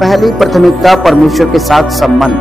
पहली प्राथमिकता परमेश्वर के साथ संबंध।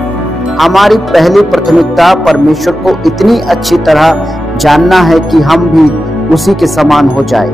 हमारी पहली प्राथमिकता परमेश्वर को इतनी अच्छी तरह जानना है कि हम भी उसी के समान हो जाए।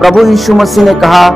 प्रभु यीशु मसीह ने कहा,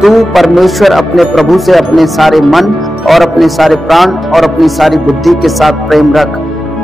तू परमेश्वर अपने प्रभु से अपने सारे मन और अपने सारे प्राण और अपनी सारी बुद्धि के साथ प्रेम रख।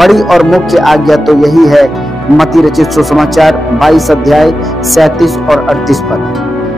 बड़ी और मुख्य आज्ञा तो यही है। मती रचित सुसमाचार 22 अध्याय 37 और 38 पर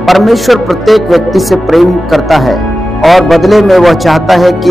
परमेश्वर प्रत्येक व्यक्ति से प्रेम करता है। और बदले में वह चाहता है कि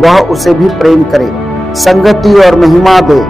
वह उसे भी प्रेम करे। संगति और महिमा दे।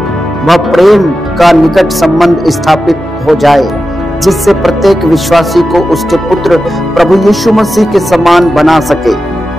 वह प्रेम का निकट संबंध स्थापित हो जाए, जिससे प्रत्येक विश्वासी को उसके पुत्र प्रभु यीशु मसीह के समान बना सके।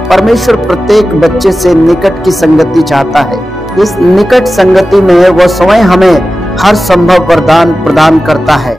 परमेश्वर प्रत्येक बच्चे से निकट की संगति चाहता है। इस निकट संगति में वह स्वयं हमें हर संभव वरदान प्रदान करता है।